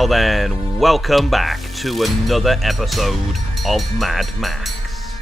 Now then, welcome back to another episode of Mad Max.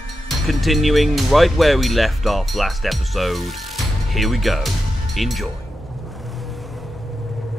Continuing right where we left off last episode, here we go. Enjoy.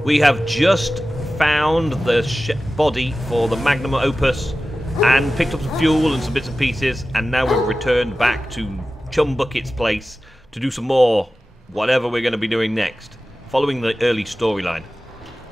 We have just found the body for the magnum opus and picked up some fuel and some bits and pieces, and now we've returned back to Chum Bucket's place to do some more whatever we're going to be doing next, following the early storyline.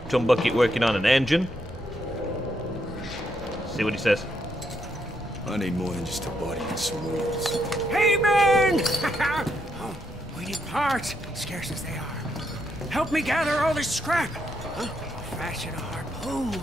Chum Bucket working on an engine. See what he says. I need more than just a body and some wheels. Hey, man! oh, we need parts, scarce as they are. Help me gather all this scrap. Huh? I'll fashion a harpoon.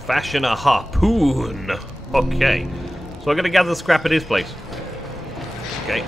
Fashion a harpoon. Okay. So I'm going to gather the scrap at his place. Okay.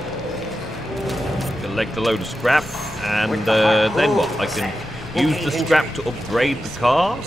Collect a load of scrap. And uh, then what? I can use the scrap to upgrade the car?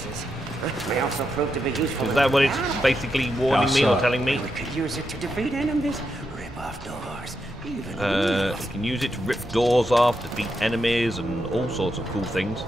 May also prove to be useful. Is that what it's basically warning me or telling me? We could use it to defeat enemies, rip off doors, even Uh, you can use it to rip doors off, defeat enemies, and all sorts of cool things.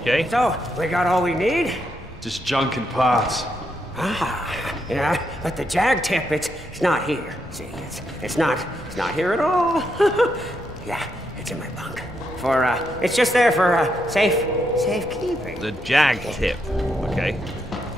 Okay. So, we got all we need? Just junk and parts. Ah, yeah, but the jag tip, it's, it's not here. See, it's, it's not, it's not here at all. yeah, it's in my bunk. For, uh, it's just there for, uh, safe, safekeeping. The jag tip. Okay.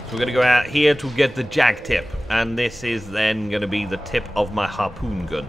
So we're going to go out here to get the jag tip. And this is then going to be the tip of my harpoon gun.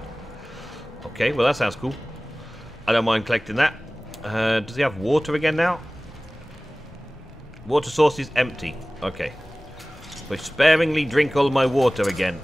Okay, well that sounds cool. I don't mind collecting that. Uh, does he have water again now? Water source is empty. Okay. I sparingly drink all my water again.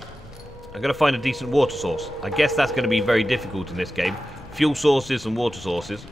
I'm going to find a decent water source. I guess that's going to be very difficult in this game. Fuel sources and water sources.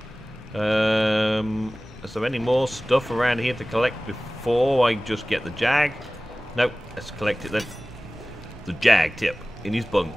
Um, is there any more stuff around here to collect before I just get the jag? Nope, let's collect it then. The jag tip in his bunk.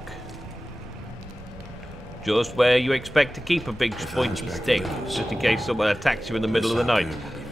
Just where you expect to keep a big pointy stick, just in case someone attacks you in the middle of the night.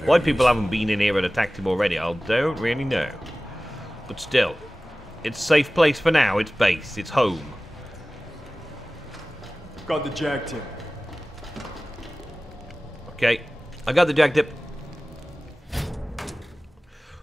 Why people haven't been in here and attacked him already, I don't really know. But still, it's a safe place for now, it's base, it's home. Got the jag tip. Okay, I got the jag tip.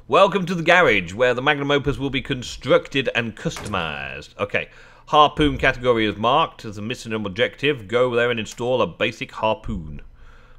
Welcome to the garage, where the magnum opus will be constructed and customized. Okay, harpoon category is marked as a mission objective. Go there and install a basic harpoon.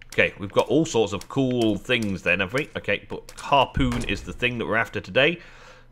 Okay, we've got all sorts of cool things then, have we? Okay, but harpoon is the thing that we're after today.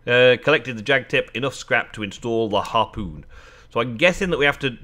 Uh, collected the jag tip, enough scrap to install the harpoon. So I'm guessing that we have to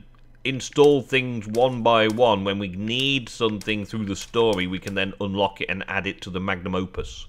install things one by one. When we need something through the story, we can then unlock it and add it to the magnum opus.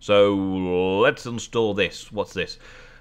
So let's install this. What's this?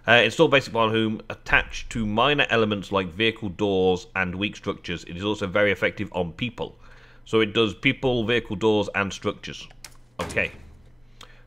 Uh, install basic harpoon attached to minor elements like vehicle doors and weak structures. It is also very effective on people. So it does people, vehicle doors, and structures. Okay.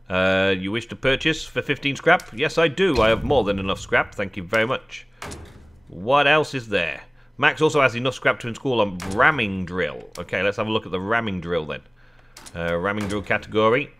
Uh, you wish to purchase for 15 scrap? Yes, I do. I have more than enough scrap. Thank you very much. What else is there? Max also has enough scrap to install a ramming drill. Okay, let's have a look at the ramming drill then. Uh, ramming drill category.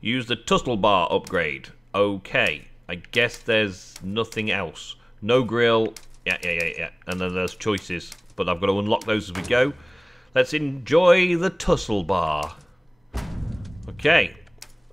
Use the tussle bar upgrade. Okay, I guess there's nothing else. No grill. Yeah, yeah, yeah, yeah. And then there's choices, but I've got to unlock those as we go. Let's enjoy the tussle bar. Okay,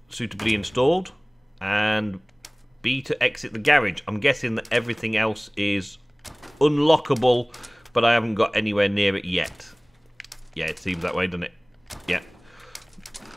suitably installed. And B to exit the garage. I'm guessing that everything else is unlockable, but I haven't got anywhere near it yet. Yeah, it seems that way, doesn't it? Yeah.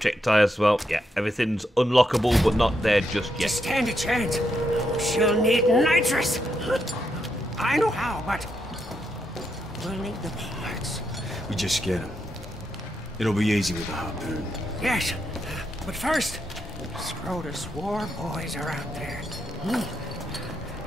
Check tyres as well. Yeah, everything's unlockable, but not there just yet. Just stand a chance. She'll need nitrous. I know how, but we'll need the parts. We just get them. It'll be easy with the harpoon. Yes, but first, Scrotus war boys are out there. Hmm.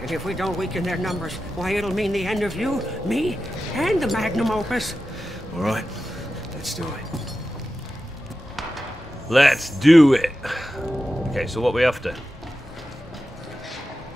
And if we don't weaken their numbers, why, it'll mean the end of you, me, and the magnum opus. All right, let's do it. Let's do it. Okay, so what we after?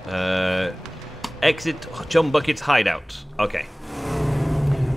Uh, exit Chum Bucket's hideout. Okay.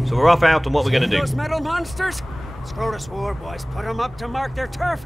So we're off out, and what we're gonna do? Those metal monsters? Scrotus war boys put them up to mark their turf.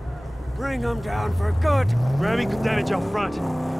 Bring them down for good. Ramming could damage our front,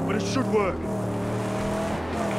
but it should work.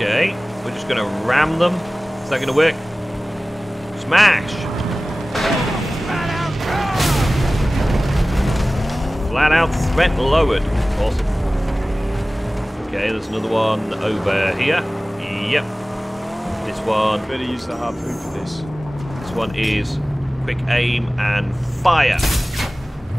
Okay, we're just gonna ram them. Is that gonna work? Smash! Flat out threat lowered. Awesome. Okay, there's another one over here. Yep. This one, Better use the harpoon for this. this one is quick aim and fire.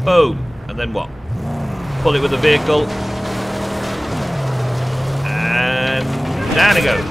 Boom. And then what? Pull it with the vehicle. Down it goes.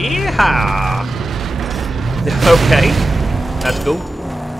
Yeah. okay, that's cool.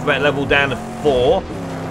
Threat level down to four.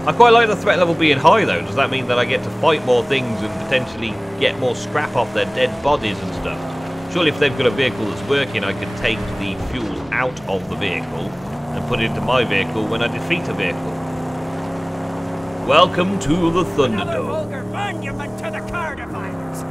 I quite like the threat level being high though. Does that mean that I get to fight more things and potentially get more scrap off their dead bodies and stuff? Surely if they've got a vehicle that's working, I could take the fuel out of the vehicle and put it into my vehicle when I defeat a vehicle. Welcome to the Thunderdome. vulgar monument to the car dividers.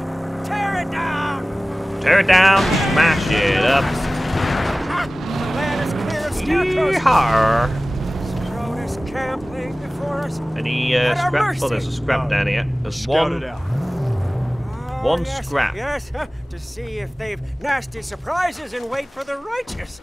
Tear it down. Tear it down, smash it up. The land is clear of scarecrows. Yeehaw! Throw this camp laying before us. Any uh, At scrap? Oh, there's a scrap down here. There's Scout one. out. Oh, One yes, scrap. Yes, huh, to see if they've nasty surprises and wait for the righteous.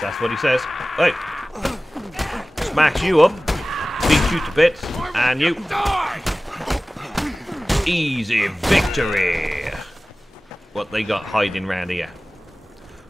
That's what he says. Hey, smash you up, beat you to bits, and you. Easy victory. What they got hiding around here?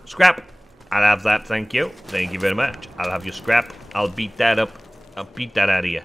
Scrap. I'll have that, thank you. Thank you very much. I'll have your scrap. I'll beat that up. I'll beat that out of you.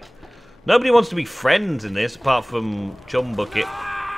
Nobody wants to be friends in this apart from Chum Bucket,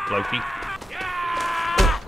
Loki.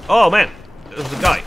Oh man, there's a guy.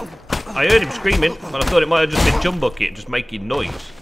I heard him screaming, but I thought it might have just been Chum Bucket just making noise.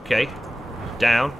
Okay, down.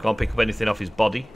Can't pick up anything off his body.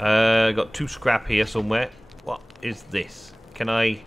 Uh, got two scrap here somewhere. What is this? Can I?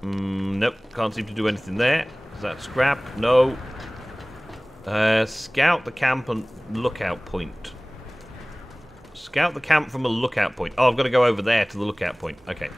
Mm, nope, can't seem to do anything there. Is that scrap? No. Uh, scout the camp and lookout point. Scout the camp from a lookout point. Oh, I've got to go over there to the lookout point. Okay.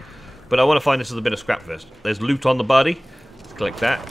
But I want to find this as a bit of scrap first. There's loot on the body. Let's click that.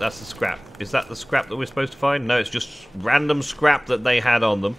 That's the scrap. Is that the scrap that we're supposed to find? No, it's just random scrap that they had on them.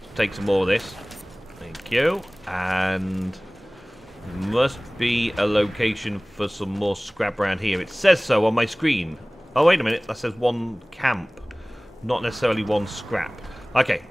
Let's take some more of this. Thank you. And must be a location for some more scrap around here. It says so on my screen. Oh, wait a minute. That says one camp. Not necessarily one scrap. Okay.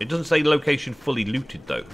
It doesn't say location fully looted, though.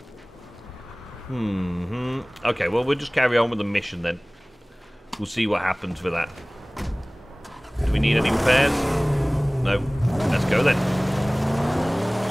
Hmm. Okay, well, we'll just carry on with the mission then. We'll see what happens with that. Do we need any repairs? No. Let's go then.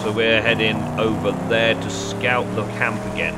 So we're heading over there to scout the camp again.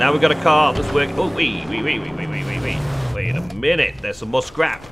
Now we've got a car that's working. Oh, wait, wait, wait, wait, wait, wait, wait, wait. A minute. There's some more scrap.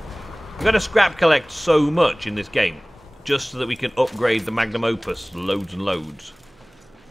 We've got to scrap collect so much in this game. Just so that we can upgrade the Magnum Opus loads and loads.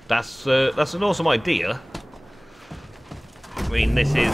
That's uh, that's an awesome idea. I mean, this is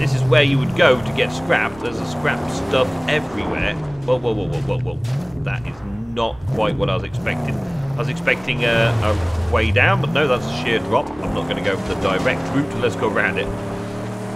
this is where you would go to get scrap. There's a scrap stuff everywhere. Whoa, whoa, whoa, whoa, whoa, whoa. That is not quite what I was expecting. I was expecting a, a way down, but no, that's a sheer drop. I'm not going to go for the direct route. Let's go around it.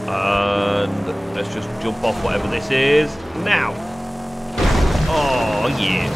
And let's just jump off whatever this is. Now. Oh, yeah.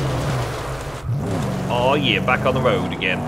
Oh, yeah, back on the road again.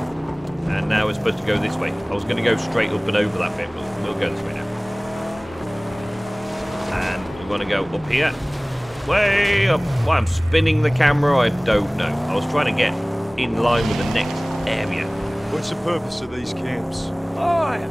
And now we're supposed to go this way. I was going to go straight up and over that bit, but we'll go this way now. And we want to go up here. Way up. Why I'm spinning the camera, I don't know. I was trying to get in line with the next area. What's the purpose of these camps? Oil,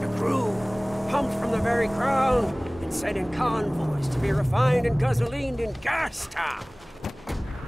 the crude, pumped from the very ground and sent in convoys to be refined and gasolined in Gas Town.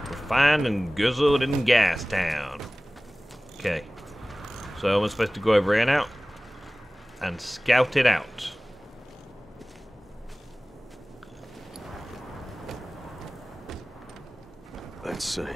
Refined and guzzled in Gas Town. Okay. So I'm supposed to go over here now and scout it out. Let's see.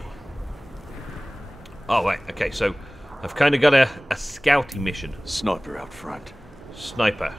Oh, right. Okay, so I've kind of got a, a scouting mission. Sniper out front. Sniper.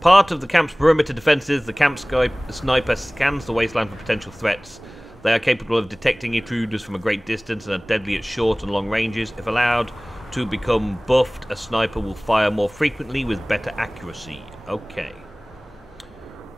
Part of the camp's perimeter defenses, the camp sky sniper scans the wasteland for potential threats. They are capable of detecting intruders from a great distance and are deadly at short and long ranges. If allowed to become buffed, a sniper will fire more frequently with better accuracy. Okay.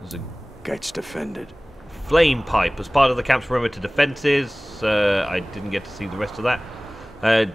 There's a Gates defended. flame pipe as part of the camp's perimeter defenses. Uh, I didn't get to see the rest of that. Uh,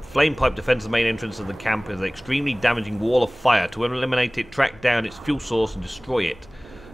flame pipe defends the main entrance of the camp as an extremely damaging wall of fire. To eliminate it, track down its fuel source and destroy it.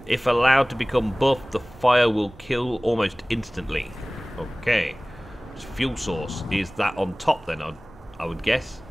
If allowed to become buffed, the fire will kill almost instantly. Okay. Its fuel source is that on top then, I, I would guess.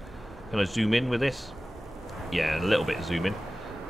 Can I zoom in with this? Yeah, a little bit zoom in.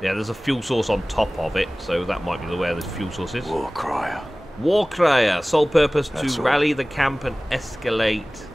Yeah, there's a fuel source on top of it, so that might be the where the fuel source is. War crier. War Crier, sole purpose That's to all. rally the camp and escalate.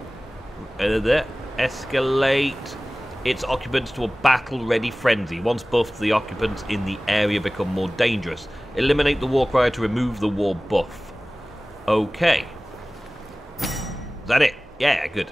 Uh, the, escalate its occupants to a battle-ready frenzy. Once buffed, the occupants in the area become more dangerous. Eliminate the War Crier to remove the war buff. Okay. Is that it? Yeah, good.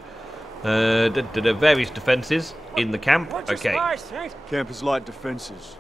Uh, da, da, da, various defences in the camp. Okay. spice, Saint? Campers light defences.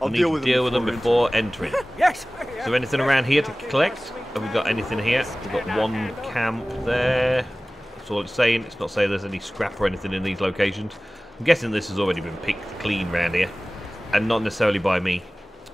I'll We need deal to with deal with them them before before entering. Yes. Is there anything around here to collect? Have we got anything here? We've got one camp there. All it's saying. It's not saying there's any scrap or anything in these locations. I'm guessing this has already been picked clean round here, and not necessarily by me.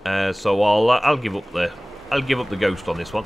Uh, so I'll uh, I'll give up the I'll give up the ghost on this one.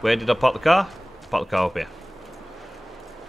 Where did I park the car? Park the car up here.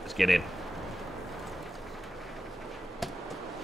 Let's get in.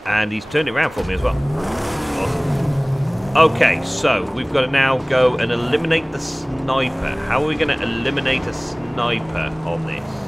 And he's turned it around for me as well. Awesome. Okay, so we've got to now go and eliminate the sniper. How are we going to eliminate a sniper on this?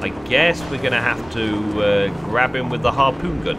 I guess we're going to have to uh, grab him with the harpoon gun.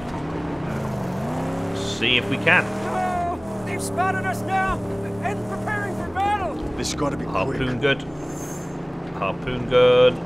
See if we can. Oh, they've spotted us now and preparing for battle. This got to be Harpoon quick. gun. Harpoon gun.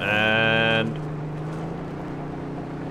And...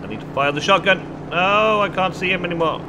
I need to fire the shotgun. No, I can't see him anymore.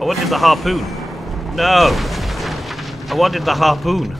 I wanted the harpoon. No. I wanted the harpoon.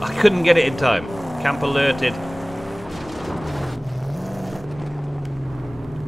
I couldn't get it in time. Camp alerted.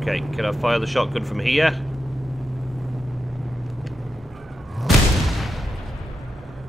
Okay, can I fire the shotgun from here?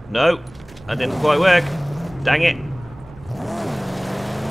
No, that didn't quite work. Dang it.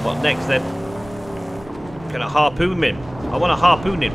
What next then? Can I harpoon him? I want to harpoon him.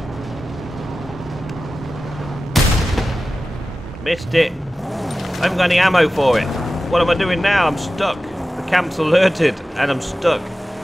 Missed it. I haven't got any ammo for it. What am I doing now? I'm stuck. Camp's alerted and I'm stuck.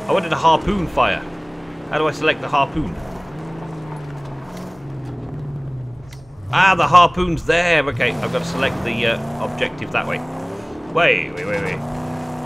I wanted a harpoon fire. How do I select the harpoon? Ah, the harpoon's there. Okay, I've got to select the uh, objective that way. Wait, wait, wait, wait.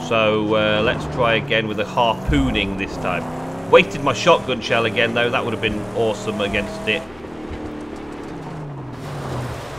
So uh, let's try again with the harpooning this time. Wasted my shotgun shell again, though. That would have been awesome against it.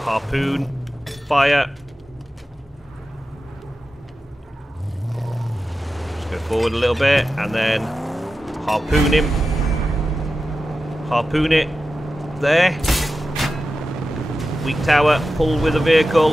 Harpoon. Fire. Just go forward a little bit, and then harpoon him. Harpoon it. There. Weak tower. Pull with the vehicle.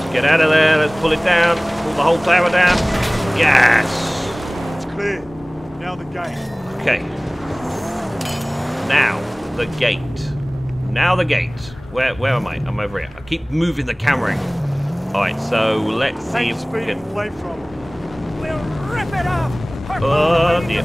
Let's get out of there. Let's pull it down. Pull the whole tower down. Yes. It's clear. Now the gate. Okay. Now the gate. Now the gate. Where where am I? I'm over here. I keep moving the camera. Alright, so let's see if we can play from. We'll rip it off. Oh, dear.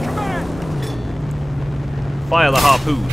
fire the harpoon.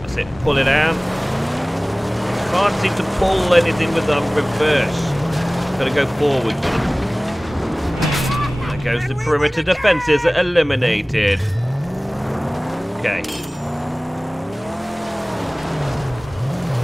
That's it. Pull it out. Can't seem to pull anything with the reverse. Gotta go forward with it. There goes the perimeter defenses are eliminated. Okay.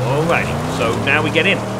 Alright, so now we get in.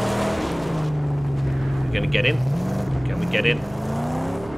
We're gonna get in. Can we get in?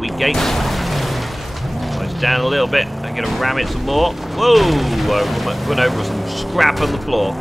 Weak gate. It's down a little bit. I'm gonna ram it some more. Whoa! I run- over some scrap on the floor.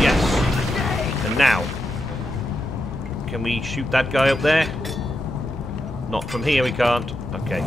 Yes. And now, can we shoot that guy up there? Not from here, we can't. Okay.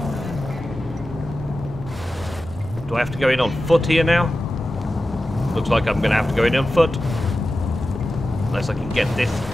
Do I have to go in on foot here now? Looks like I'm gonna have to go in on foot. Unless I can get this.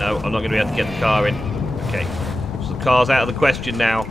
No, I'm not gonna be able to get the car in. Okay. So the car's out of the question now.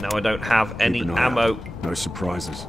Now I don't have any eye out. ammo. No surprises.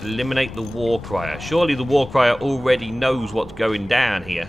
Eliminate the war crier. Surely the war crier already knows what's going down here.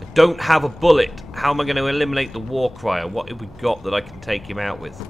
I don't have a bullet. How am I going to eliminate the war crier? What have we got that I can take him out with?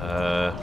Uh,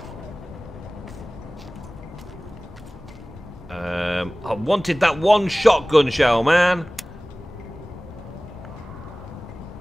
um, I wanted that one shotgun shell, man.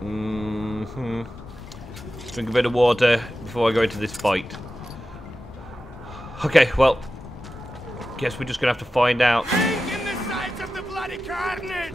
Mm hmm Drink a bit of water before I go into this fight. Okay, well, guess we're just gonna have to find out. In the sights of the bloody carnage.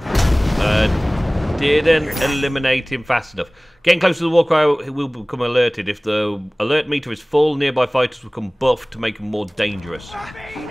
Uh, Didn't eliminate him fast enough. Getting close to the war cry will become alerted. If the alert meter is full, nearby fighters will become buffed to make him more dangerous.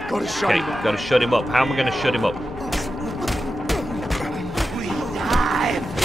Gotta shut Okay, him up. gotta shut him up. How am I gonna shut him up?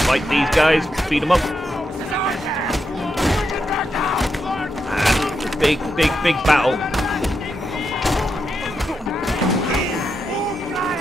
Fight these guys, beat them up. And big, big, big battle.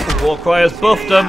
The war cry has buffed them.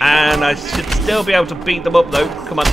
And I should still be able to beat them up though. Come on.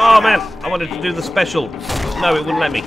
Oh man, I wanted to do the special. No, it wouldn't let me.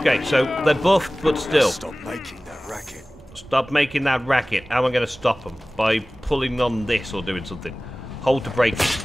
Okay, so they're buffed, but still. Stop making that racket. Stop making that racket. How am I going to stop them? By pulling on this or doing something. Hold to break it.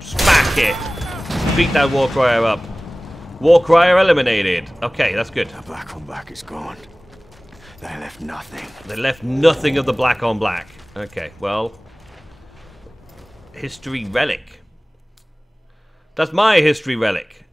Smack it. Beat that war crier up. War crier eliminated. Okay, that's good. The black on black is gone. They left nothing. They left nothing of the black on black. Okay, well. History relic. That's my history relic.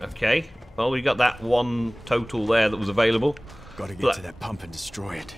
Okay. Well, we got that one total there that was available. Gotta get Black- to that pump and destroy it.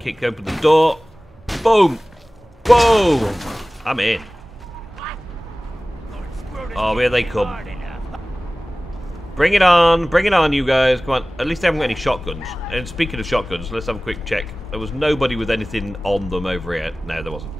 Kick open the door. Boom! Boom! I'm in. Oh, here they come. Bring it on, bring it on, you guys. Come on. At least they haven't got any shotguns. And speaking of shotguns, let's have a quick check. There was nobody with anything on them over here. No, there wasn't.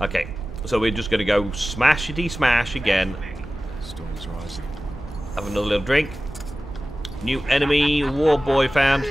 Okay, so we're just going to go smashity smash again. Storm's rising. Have another little drink. New enemy, war boy found.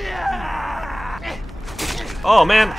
Oh man!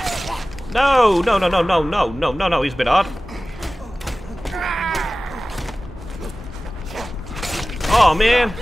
No, no, no, no, no, no, no, no, no, he's a bit hard. Oh man!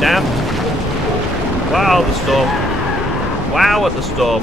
Down. Wow, the storm. Wow, at the storm.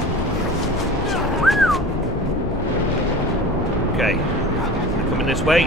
Okay. They're coming this way.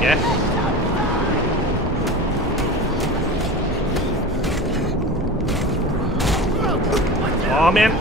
Yes. Oh, man.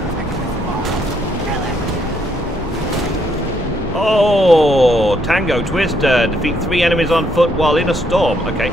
Oh, Tango Twister. Defeat three enemies on foot while in a storm. Okay.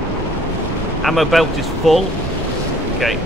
Ammo belt is full. Okay.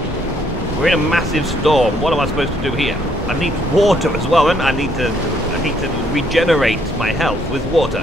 We're in a massive storm. What am I supposed to do here? I need water as well, and I need to I need to regenerate my health with water.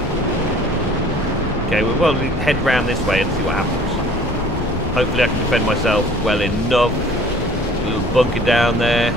Okay, we'll well, head round this way and see what happens. Hopefully I can defend myself well enough. A little bunker down there.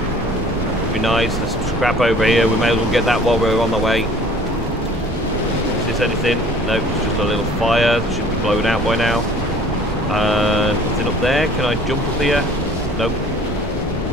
Be nice. There's some scrap over here. We may as well get that while we're on the way. Is this anything? No, it's just a little fire. It Should be blown out by now. Uh, nothing up there. Can I jump up here? Nope.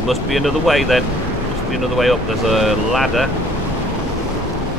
Must be another way then. Must be another way up. There's a ladder.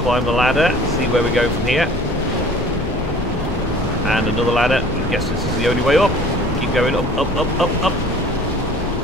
Climb the ladder. See where we go from here. And another ladder. I guess this is the only way up. Keep going up, up, up, up, up.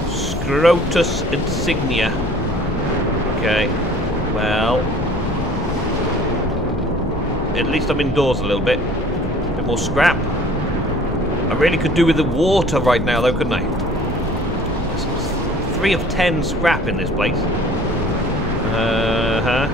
Scrotus insignia. Okay. Well. At least I'm indoors a little bit. A bit more scrap. I really could do with the water right now, though, couldn't I? Three of ten scrap in this place. Uh huh.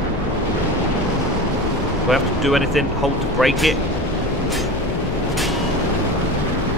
Do I have to do anything? Hold to break it?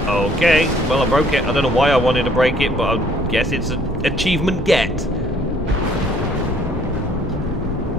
Okay, well I broke it. I don't know why I wanted to break it, but I guess it's an achievement get.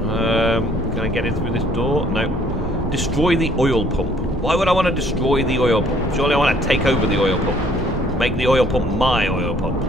Um, can I get in through this door? No. Destroy the oil pump. Why would I want to destroy the oil pump? Surely I want to take over the oil pump. Make the oil pump my oil pump.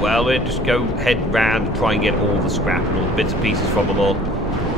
Well, we'll just go head round and try and get all the scrap and all the bits and pieces from them all.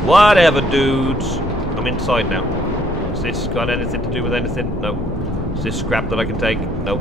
Whatever, dudes. I'm inside now. Has this got anything to do with anything? No. Is this scrap that I can take? No.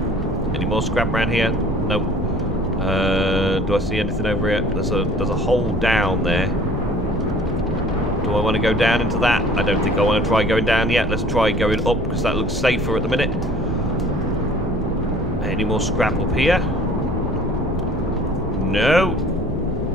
Any more scrap around here? No. Uh, do I see anything over here? There's a there's a hole down there. Do I want to go down into that? I don't think I want to try going down yet. Let's try going up because that looks safer at the minute. Any more scrap up here? No.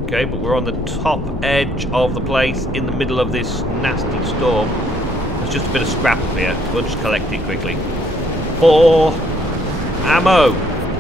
Okay, but we're on the top edge of the place in the middle of this nasty storm. There's just a bit of scrap up here. We'll just collect it quickly. Four ammo.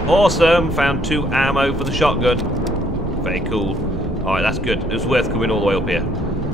Awesome. Found two ammo for the shotgun. Very cool. Alright, that's good. It was worth coming all the way up here.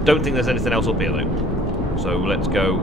Don't think there's anything else up here though. So let's go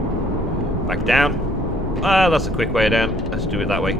back down. Ah, that's a quick way down. Let's do it that way.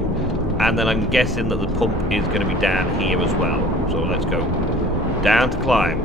And then I'm guessing that the pump is going to be down here as well. So let's go. Down to climb.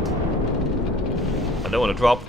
I don't want to drop.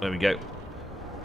There we go.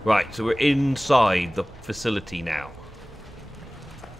Right, so we're inside the facility now.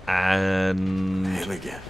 And Hell again.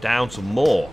down some more.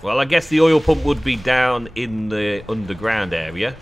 Well, I guess the oil pump would be down in the underground area.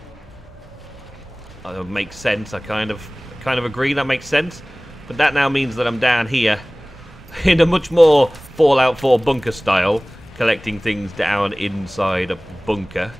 Uh, that makes sense. I kind of, kind of agree. That makes sense. But that now means that I'm down here in a much more Fallout 4 bunker style, collecting things down inside a bunker.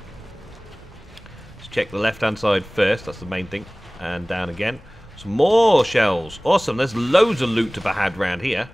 Let's check the left-hand side first. That's the main thing. And down again. Some more shells. Awesome. There's loads of loot to be had around here.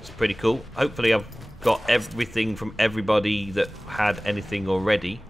It's pretty cool. Hopefully I've got everything from everybody that had anything already.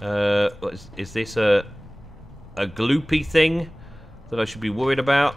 Uh, is, is this a a gloopy thing that I should be worried about?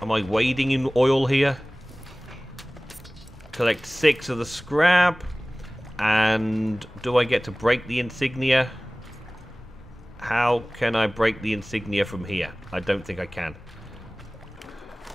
Am I wading in oil here? Collect six of the scrap. And do I get to break the insignia? How can I break the insignia from here? I don't think I can.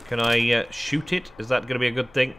Can I uh, shoot it? Is that going to be a good thing?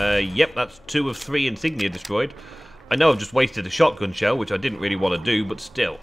Uh, yep, that's two of three insignia destroyed. I know I've just wasted a shotgun shell, which I didn't really want to do, but still.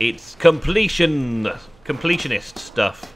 It's completion, completionist stuff.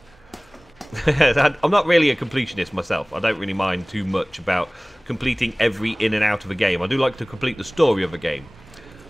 I'm not really a completionist myself. I don't really mind too much about completing every in and out of a game. I do like to complete the story of a game.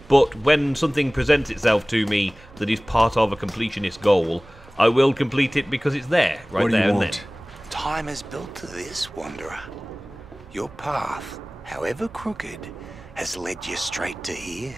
But when something presents itself to me that is part of a completionist goal, I will complete it because it's there, right what there you and want? then. Time is built to this, Wanderer. Your path, however crooked, has led you straight to here.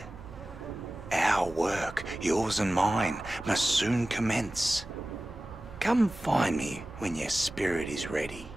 Our work, yours and mine, must soon commence. Come find me when your spirit is ready.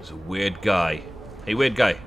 It's a weird guy. Hey, weird guy.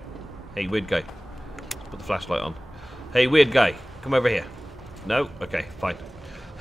Hey, weird guy. Put the flashlight on. Hey, weird guy. Come over here. No? Okay, fine.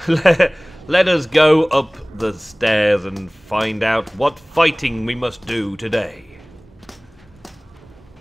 Let us go up the stairs and find out what fighting we must do today.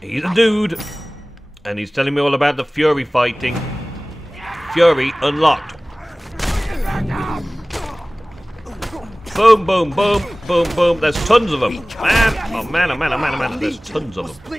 He's a dude, and he's telling me all about the Fury fighting. Fury unlocked. Boom, boom, boom, boom, boom. There's tons of them. Man, oh man, oh man, oh man, oh man. Oh, there's tons of them.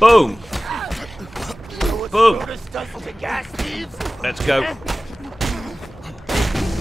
Boom. Boom. Let's go.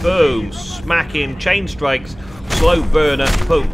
Boom. Smacking. Chain strikes. Slow burner. Boom.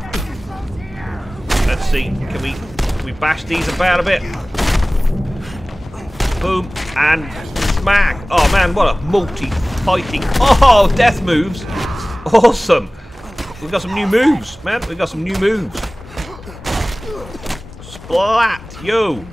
Let's see. Can we can we bash these about a bit? Boom. And smack. Oh man, what a multi-fighting. Oh, death moves. Awesome. We've got some new moves, man. We've got some new moves. Splat. Yo.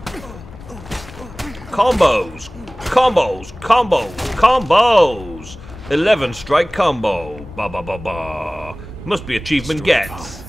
Combos, combos, combos, combos. 11 strike combo. Ba ba ba ba. Must be achievement gets.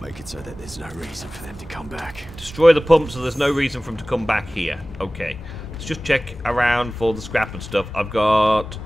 Make it so that there's no reason for them to come back. Destroy the pump so there's no reason for them to come back here. Okay. Let's just check around for the scrap and stuff. I've got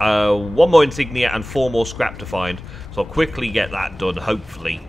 uh, one more insignia and four more scrap to find. So I'll quickly get that done, hopefully.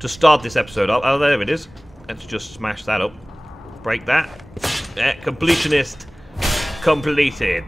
To start this episode up. Oh, there it is. Let's just smash that up. Break that. Yeah, completionist completed.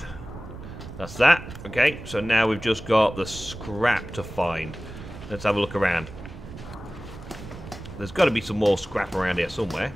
That's that. Okay, so now we've just got the scrap to find. Let's have a look around. There's got to be some more scrap around here somewhere.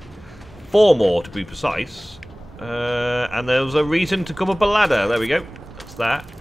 Four more to be precise. Uh, and there was a reason to come up a ladder. There we go. That's that.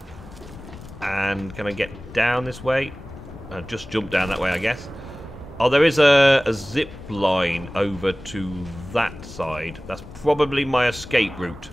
And can I get down this way? Uh, just jump down that way, I guess. Oh, there is a, a zip line over to that side. That's probably my escape route.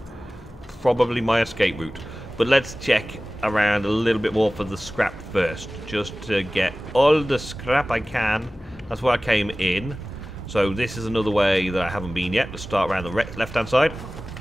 Probably my escape route. But let's check around a little bit more for the scrap first. Just to get all the scrap I can. That's where I came in. So this is another way that I haven't been yet. Let's start around the left-hand side.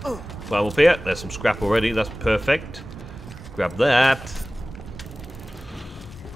Climb up here. There's some scrap already. That's perfect. Grab that.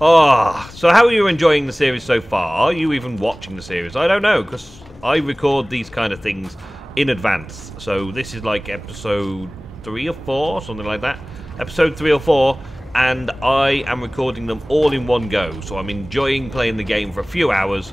Oh, so how are you enjoying the series so far? Are you even watching the series? I don't know, because I record these kind of things in advance. So this is like episode three or four, something like that. Episode three or four, and I am recording them all in one go. So I'm enjoying playing the game for a few hours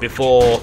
before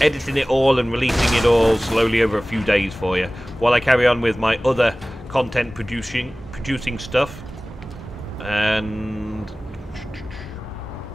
editing it all and releasing it all slowly over a few days for you while I carry on with my other content producing producing stuff. And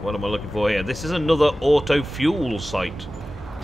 what am I looking for here? This is another auto fuel site.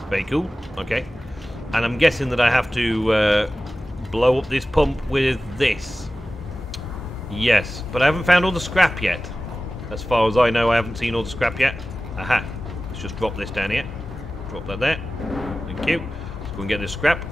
Very cool. Okay. And I'm guessing that I have to uh, blow up this pump with this. Yes, but I haven't found all the scrap yet. As far as I know, I haven't seen all the scrap yet. Aha. Let's just drop this down here. Drop that there. Thank you. Let's go and get this scrap.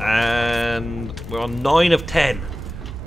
And we're on 9 of 10.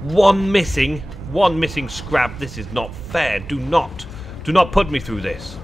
One missing. One missing scrap. This is not fair. Do not. Do not put me through this.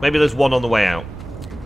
Maybe there's one on the way out.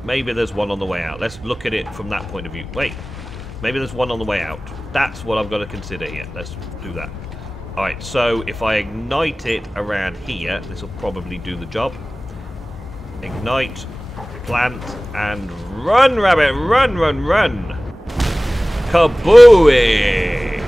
Maybe there's one on the way out. Let's look at it from that point of view. Wait. Maybe there's one on the way out. That's what I've got to consider here. Let's do that. Alright, so if I ignite it around here, this will probably do the job. Ignite, plant, and run, rabbit! Run, run, run! Kabooey!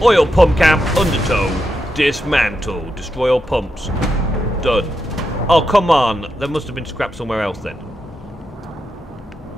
Oil pump camp, undertow, dismantle, destroy all pumps. Done. Oh, come on. There must have been scrap somewhere else then.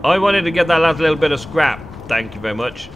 I wanted to get that last little bit of scrap. Thank you very much.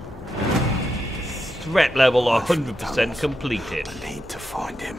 Threat level 100% completed. I need to find him.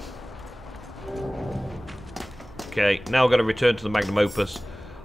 Okay, now I've got to return to the Magnum Opus.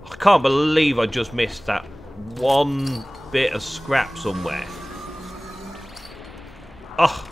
I can't believe I just missed that one bit of scrap somewhere. Oh,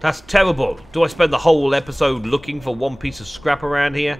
that's terrible. Do I spend the whole episode looking for one piece of scrap around here?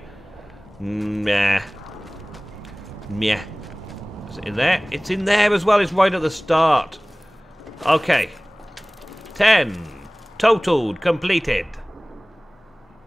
Nah. Meh. Is it in there? It's in there as well. It's right at the start. Okay. 10. Totaled. Completed.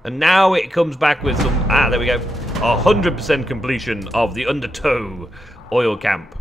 And now it comes back with some... Ah, there we go. 100% completion of the Undertow oil camp.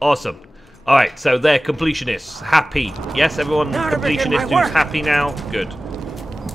Awesome. Alright, so they're completionists. Happy. Yes, everyone Now to begin my completionist who's happy now? Good.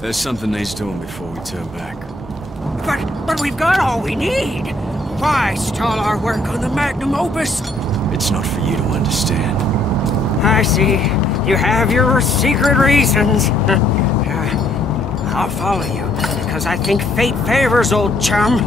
There's something needs doing before we turn back. But, but we've got all we need. Why stall our work on the magnum opus? It's not for you to understand. I see. You have your secret reasons. Uh, I'll follow you, because I think fate favors old chum.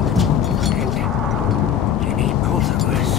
And you need both of us.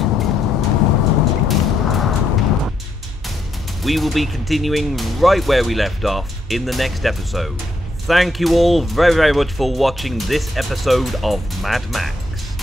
We will be continuing right where we left off in the next episode. Thank you all very, very much for watching this episode of Mad Max.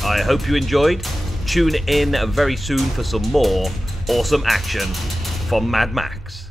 I hope you enjoyed. Tune in very soon for some more awesome action from Mad Max.